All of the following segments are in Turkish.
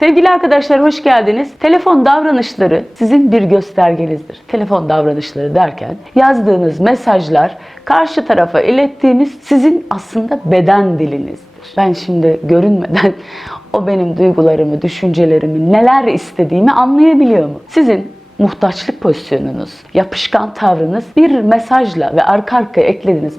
Sevgili arkadaşlar hoş geldiniz. Telefon davranışları sizin bir göstergenizdir. Telefon davranışları derken yazdığınız mesajlar karşı tarafa ilettiğiniz sizin aslında beden dilinizdir. Ben şimdi görünmeden o benim duygularımı, düşüncelerimi, neler istediğimi anlayabiliyor mu? Sizin muhtaçlık pozisyonunuz, yapışkan tavrınız bir mesajla ve arka arkaya eklediğiniz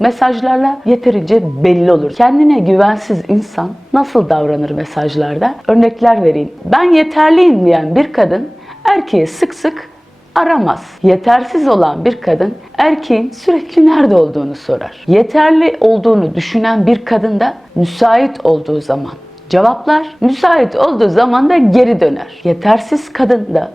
mesajlarla yeterince belli olur. Kendine güvensiz insan nasıl davranır mesajlarda? Örnekler vereyim. Ben yeterliyim diyen bir kadın erkeği sık sık aramaz. Yetersiz olan bir kadın erkeğin sürekli nerede olduğunu sorar. Yeterli olduğunu düşünen bir kadın da müsait olduğu zaman Cevaplar müsait olduğu zaman da geri döner. Yetersiz kadın da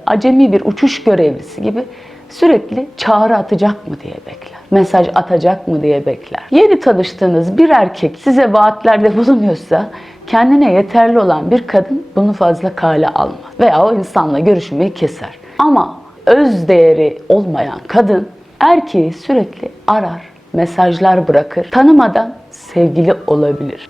acemi bir uçuş görevlisi gibi sürekli çağrı atacak mı diye bekler. Mesaj atacak mı diye bekler. Yeni tanıştığınız bir erkek size vaatlerde bulunuyorsa kendine yeterli olan bir kadın bunu fazla kale almaz. Veya o insanla görüşmeyi keser. Ama öz değeri olmayan kadın erkeği sürekli arar, mesajlar bırakır. Tanımadan sevgili olabilir.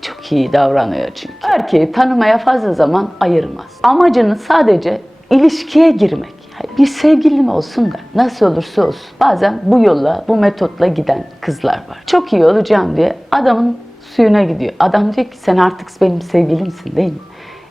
Çok iyi davranıyor çünkü. Erkeği tanımaya fazla zaman ayırmaz. Amacını sadece ilişkiye girmek. Bir sevgilim olsun da nasıl olursa olsun. Bazen bu yolla, bu metotla giden kızlar var. Çok iyi olacağım diye adamın suyuna gidiyor. Adam diyor ki sen artık benim sevgilimsin değil mi?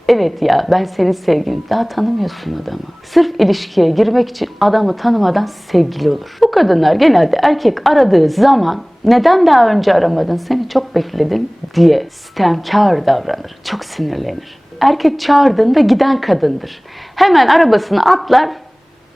Evet ya ben senin sevgilim. Daha tanımıyorsun adamı. Sırf ilişkiye girmek için adamı tanımadan sevgili olur. Bu kadınlar genelde erkek aradığı zaman neden daha önce aramadın seni çok bekledim diye sistemkar davranır. Çok sinirlenir. Erkek çağırdığında giden kadındır. Hemen arabasını atlar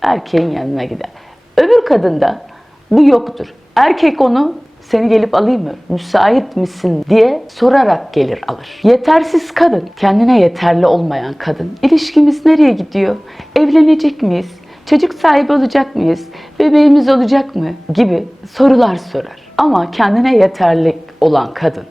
erkeğin yanına gider. Öbür kadında bu yoktur. Erkek onu seni gelip alayım mı? Müsait misin diye sorarak gelir alır. Yetersiz kadın, kendine yeterli olmayan kadın. İlişkimiz nereye gidiyor? Evlenecek miyiz? Çocuk sahibi olacak mıyız? Bebeğimiz olacak mı? Gibi sorular sorar. Ama kendine yeterli olan kadın,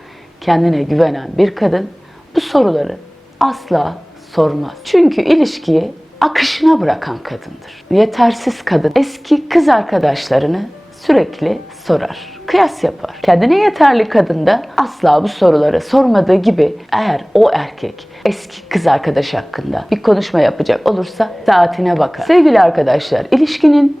kendine güvenen bir kadın bu soruları asla sormaz. Çünkü ilişkiyi akışına bırakan kadındır. Yetersiz kadın eski kız arkadaşlarını sürekli sorar. Kıyas yapar. Kendine yeterli kadın da asla bu soruları sormadığı gibi eğer o erkek eski kız arkadaş hakkında bir konuşma yapacak olursa saatine bakar. Sevgili arkadaşlar, ilişkinin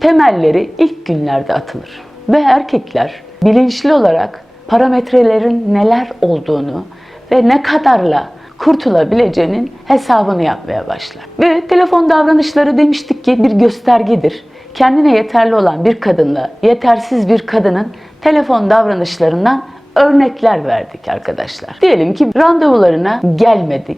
temelleri ilk günlerde atılır. Ve erkekler bilinçli olarak parametrelerin neler olduğunu ve ne kadarla kurtulabileceğinin hesabını yapmaya başlar. Ve telefon davranışları demiştik ki bir göstergedir. Kendine yeterli olan bir kadınla yetersiz bir kadının telefon davranışlarından örnekler verdik arkadaşlar. Diyelim ki randevularına gelmedi,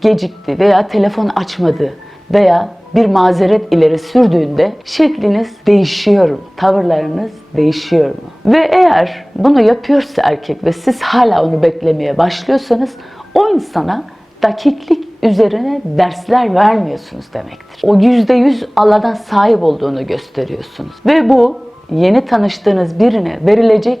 gecikti veya telefon açmadı veya bir mazeret ileri sürdüğünde şekliniz değişiyor mu? Tavırlarınız değişiyor mu? Ve eğer bunu yapıyorsa erkek ve siz hala onu beklemeye başlıyorsanız o insana dakiklik üzerine dersler vermiyorsunuz demektir. O yüzde yüz Allah'tan sahip olduğunu gösteriyorsunuz. Ve bu yeni tanıştığınız birine verilecek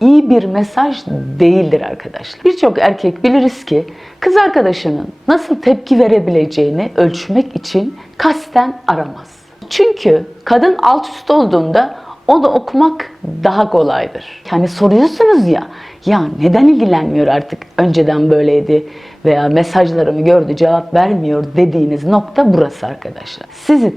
iyi bir mesaj değildir arkadaşlar. Birçok erkek biliriz ki kız arkadaşının nasıl tepki verebileceğini ölçmek için kasten aramaz. Çünkü kadın alt üst olduğunda onu okumak daha kolaydır. Yani soruyorsunuz ya, ya neden ilgilenmiyor artık önceden böyleydi veya mesajlarımı gördü cevap vermiyor dediğiniz nokta burası arkadaşlar. Sizi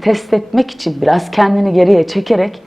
test etmek için biraz kendini geriye çekerek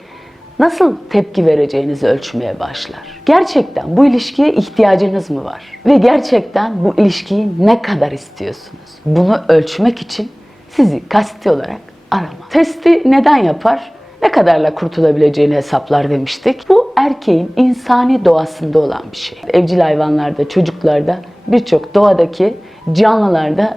nasıl tepki vereceğinizi ölçmeye başlar. Gerçekten bu ilişkiye ihtiyacınız mı var? Ve gerçekten bu ilişkiyi ne kadar istiyorsunuz? Bunu ölçmek için sizi kasti olarak aramaz. Testi neden yapar? Ne kadarla kurtulabileceğini hesaplar demiştik. Bu erkeğin insani doğasında olan bir şey. Evcil hayvanlarda, çocuklarda, birçok doğadaki canlılarda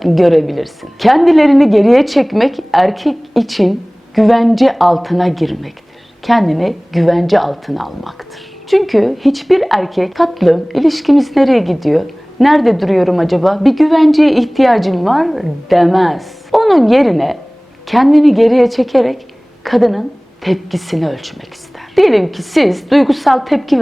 görebilirsin. Kendilerini geriye çekmek erkek için güvence altına girmektir kendini güvence altına almaktır. Çünkü hiçbir erkek tatlım ilişkimiz nereye gidiyor? Nerede duruyorum acaba? Bir güvenceye ihtiyacım var demez. Onun yerine kendini geriye çekerek kadının tepkisini ölçmek ister. Diyelim ki siz duygusal tepki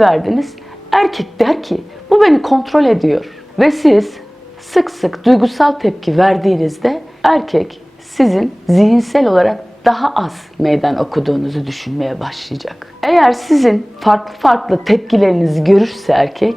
verdiniz. Erkek der ki bu beni kontrol ediyor. Ve siz sık sık duygusal tepki verdiğinizde erkek sizin zihinsel olarak daha az meydan okuduğunuzu düşünmeye başlayacak. Eğer sizin farklı farklı tepkilerinizi görürse erkek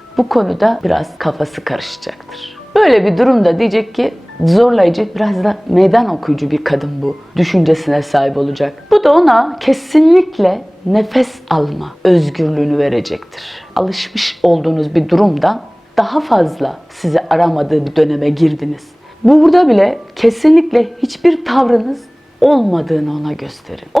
bu konuda biraz kafası karışacaktır. Böyle bir durumda diyecek ki zorlayıcı, biraz da meydan okuyucu bir kadın bu düşüncesine sahip olacak. Bu da ona kesinlikle nefes alma özgürlüğünü verecektir. Alışmış olduğunuz bir durumdan daha fazla sizi aramadığı bir döneme girdiniz. Burada bile kesinlikle hiçbir tavrınız olmadığını ona gösterin. O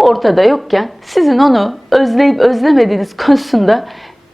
ortada yokken sizin onu özleyip özlemediğiniz konusunda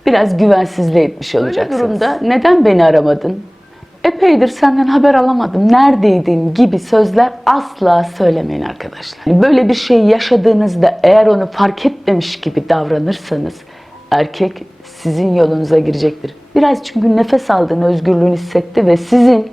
biraz güvensizliğe etmiş olacaksınız. durumda neden beni aramadın? Epeydir senden haber alamadım. Neredeydin gibi sözler asla söylemeyin arkadaşlar. Böyle bir şey yaşadığınızda eğer onu fark etmemiş gibi davranırsanız erkek sizin yolunuza girecektir. Biraz çünkü nefes aldığını, özgürlüğünü hissetti ve sizin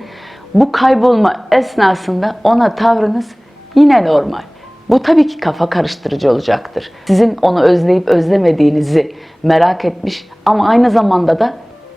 bu kaybolma esnasında ona tavrınız yine normal. Bu tabii ki kafa karıştırıcı olacaktır. Sizin onu özleyip özlemediğinizi merak etmiş ama aynı zamanda da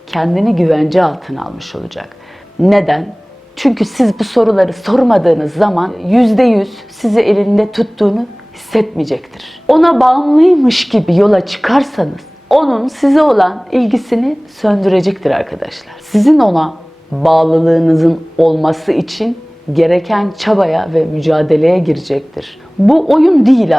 kendini güvence altına almış olacak. Neden? Çünkü siz bu soruları sormadığınız zaman yüzde yüz sizi elinde tuttuğunu hissetmeyecektir. Ona bağımlıymış gibi yola çıkarsanız onun size olan ilgisini söndürecektir arkadaşlar. Sizin ona bağlılığınızın olması için gereken çabaya ve mücadeleye girecektir. Bu oyun değil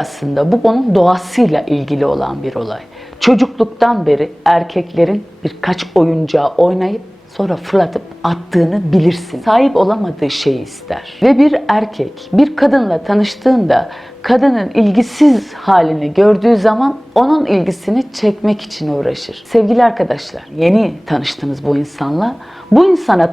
aslında. Bu onun doğasıyla ilgili olan bir olay. Çocukluktan beri erkeklerin birkaç oyuncağı oynayıp sonra fırlatıp attığını bilirsin. Sahip olamadığı şeyi ister. Ve bir erkek bir kadınla tanıştığında kadının ilgisiz halini gördüğü zaman onun ilgisini çekmek için uğraşır. Sevgili arkadaşlar, yeni tanıştınız bu insanla. Bu insana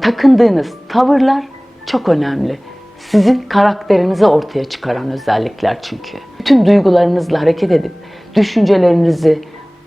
takındığınız tavırlar çok önemli. Sizin karakterinizi ortaya çıkaran özellikler çünkü. Bütün duygularınızla hareket edip düşüncelerinizi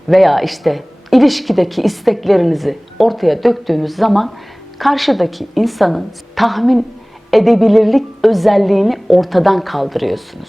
veya işte ilişkideki isteklerinizi ortaya döktüğünüz zaman karşıdaki insanın tahmin edebilirlik özelliğini ortadan kaldırıyorsunuz.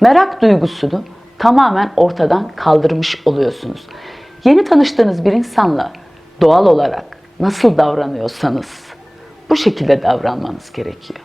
Merak duygusunu tamamen ortadan kaldırmış oluyorsunuz. Yeni tanıştığınız bir insanla doğal olarak nasıl davranıyorsanız bu şekilde davranmanız gerekiyor.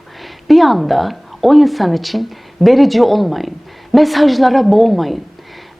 Bir anda o insan için verici olmayın. Mesajlara boğmayın.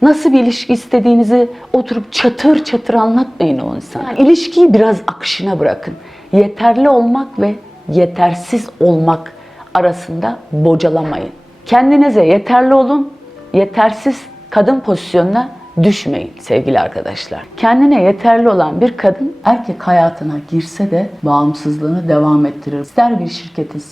Nasıl bir ilişki istediğinizi oturup çatır çatır anlatmayın o insana. Yani ilişkiyi biraz akışına bırakın. Yeterli olmak ve yetersiz olmak arasında bocalamayın. Kendinize yeterli olun, yetersiz kadın pozisyonuna düşmeyin sevgili arkadaşlar. Kendine yeterli olan bir kadın erkek hayatına girse de bağımsızlığını devam ettirir. İster bir şirketin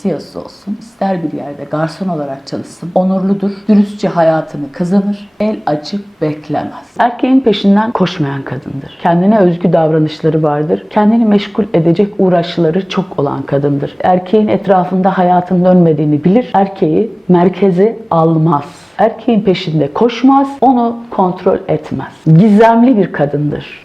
CEO'su olsun, ister bir yerde garson olarak çalışsın. Onurludur, dürüstçe hayatını kazanır, el açıp beklemez. Erkeğin peşinden koşmayan kadındır. Kendine özgü davranışları vardır. Kendini meşgul edecek uğraşları çok olan kadındır. Erkeğin etrafında hayatın dönmediğini bilir. Erkeği merkeze almaz. Erkeğin peşinde koşmaz, onu kontrol etmez. Gizemli bir kadındır.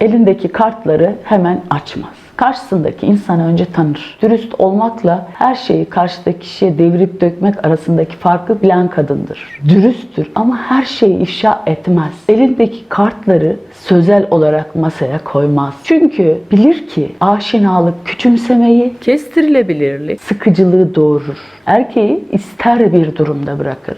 Elindeki kartları hemen açmaz. Karşısındaki insanı önce tanır. Dürüst olmakla her şeyi karşıdaki kişiye devirip dökmek arasındaki farkı bilen kadındır. Dürüsttür ama her şeyi ifşa etmez. Elindeki kartları sözel olarak masaya koymaz. Çünkü bilir ki aşinalık küçümsemeyi, kestirilebilirlik, sıkıcılığı doğurur. Erkeği ister bir durumda bırakır.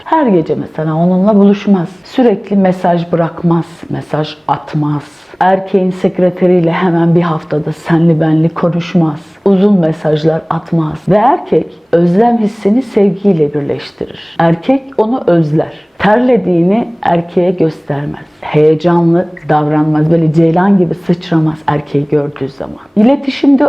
Her gece mesela onunla buluşmaz. Sürekli mesaj bırakmaz, mesaj atmaz. Erkeğin sekreteriyle hemen bir haftada senli benli konuşmaz. Uzun mesajlar atmaz. Ve erkek özlem hissini sevgiyle birleştirir. Erkek onu özler. Terlediğini erkeğe göstermez. Heyecanlı davranmaz. Böyle ceylan gibi sıçramaz erkeği gördüğü zaman. İletişimde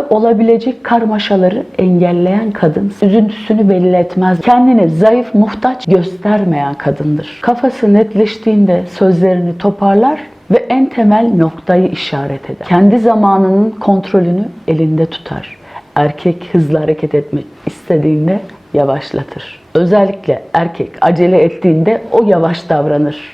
olabilecek karmaşaları engelleyen kadın üzüntüsünü belli etmez. Kendini zayıf, muhtaç göstermeyen kadındır. Kafası netleştiğinde sözlerini toparlar ve en temel noktayı işaret eder. Kendi zamanının kontrolünü elinde tutar. Erkek hızlı hareket etmek istediğinde yavaşlatır. Özellikle erkek acele ettiğinde o yavaş davranır.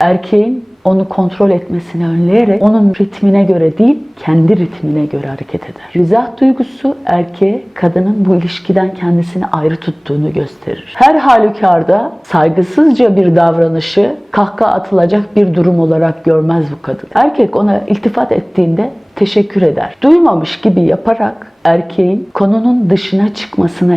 Erkeğin onu kontrol etmesini önleyerek onun ritmine göre değil, kendi ritmine göre hareket eder. Mizah duygusu erkeğe kadının bu ilişkiden kendisini ayrı tuttuğunu gösterir. Her halükarda saygısızca bir davranışı kahkaha atılacak bir durum olarak görmez bu kadın. Erkek ona iltifat ettiğinde teşekkür eder. Duymamış gibi yaparak erkeğin konunun dışına çıkmasını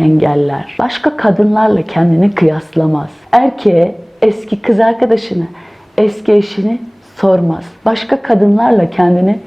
engeller. Başka kadınlarla kendini kıyaslamaz. Erkeğe eski kız arkadaşını, eski eşini sormaz. Başka kadınlarla kendini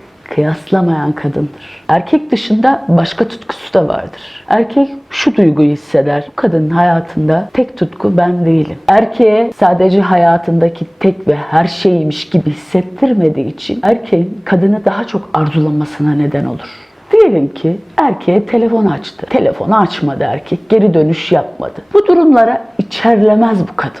kıyaslamayan kadındır. Erkek dışında başka tutkusu da vardır. Erkek şu duyguyu hisseder. Bu kadının hayatında tek tutku ben değilim. Erkeğe sadece hayatındaki tek ve her şeymiş gibi hissettirmediği için erkeğin kadını daha çok arzulamasına neden olur. Diyelim ki erkeğe telefon açtı. Telefonu açmadı erkek. Geri dönüş yapmadı. Bu durumlara içerlemez bu kadın.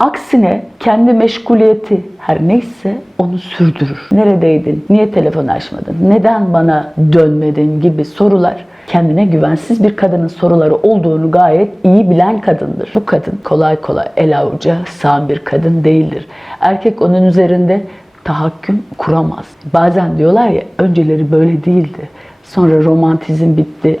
Aksine kendi meşguliyeti her neyse onu sürdürür. Neredeydin? Niye telefon açmadın? Neden bana dönmedin gibi sorular kendine güvensiz bir kadının soruları olduğunu gayet iyi bilen kadındır. Bu kadın kolay kolay el avuca sağan bir kadın değildir. Erkek onun üzerinde tahakküm kuramaz. Bazen diyorlar ya önceleri böyle değildi. Sonra romantizm bitti,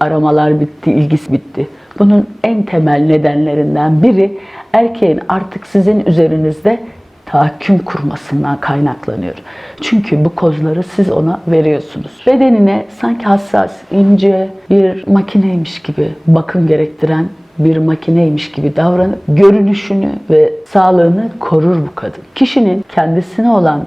aramalar bitti, ilgisi bitti. Bunun en temel nedenlerinden biri erkeğin artık sizin üzerinizde tahakküm kurmasından kaynaklanıyor. Çünkü bu kozları siz ona veriyorsunuz. Bedenine sanki hassas, ince bir makineymiş gibi bakım gerektiren bir makineymiş gibi davranıp görünüşünü ve sağlığını korur bu kadın. Kişinin kendisine olan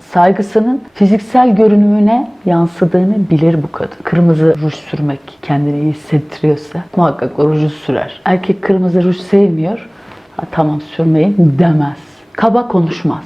saygısının fiziksel görünümüne yansıdığını bilir bu kadın. Kırmızı ruj sürmek kendini iyi hissettiriyorsa muhakkak o ruju sürer. Erkek kırmızı ruj sevmiyor. Ha, tamam sürmeyin demez. Kaba konuşmaz.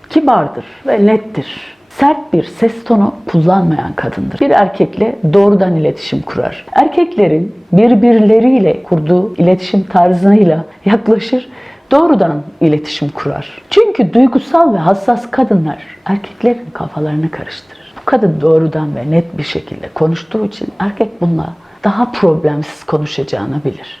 Kibardır ve nettir. Sert bir ses tonu kullanmayan kadındır. Bir erkekle doğrudan iletişim kurar. Erkeklerin birbirleriyle kurduğu iletişim tarzıyla yaklaşır, doğrudan iletişim kurar. Çünkü duygusal ve hassas kadınlar erkeklerin kafalarını karıştırır. Bu kadın doğrudan ve net bir şekilde konuştuğu için erkek bununla daha problemsiz konuşacağını bilir.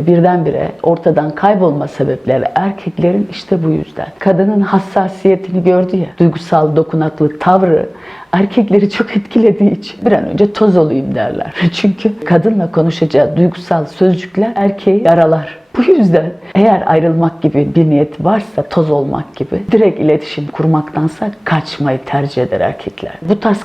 Birdenbire ortadan kaybolma sebepleri erkeklerin işte bu yüzden. Kadının hassasiyetini gördü ya, duygusal dokunaklı tavrı erkekleri çok etkilediği için bir an önce toz olayım derler. Çünkü kadınla konuşacağı duygusal sözcükler erkeği yaralar. Bu yüzden eğer ayrılmak gibi bir niyet varsa toz olmak gibi direkt iletişim kurmaktansa kaçmayı tercih eder erkekler. Bu tarz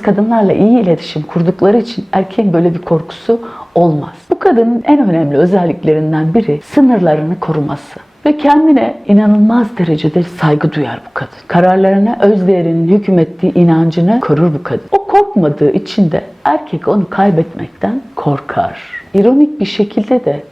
kadınlarla iyi iletişim kurdukları için erkeğin böyle bir korkusu olmaz. Bu kadının en önemli özelliklerinden biri sınırlarını koruması ve kendine inanılmaz derecede saygı duyar bu kadın. Kararlarına öz değerinin hükmettiği inancını korur bu kadın. O korkmadığı için de erkek onu kaybetmekten korkar. İronik bir şekilde de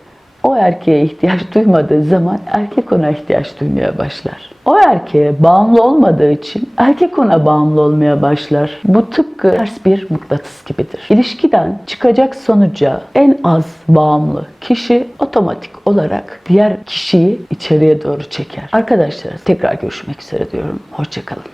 o erkeğe ihtiyaç duymadığı zaman erkek ona ihtiyaç duymaya başlar. O erkeğe bağımlı olmadığı için erkek ona bağımlı olmaya başlar. Bu tıpkı ters bir mıknatıs gibidir. İlişkiden çıkacak sonuca en az bağımlı kişi otomatik olarak diğer kişiyi içeriye doğru çeker. Arkadaşlar tekrar görüşmek üzere diyorum. Hoşçakalın.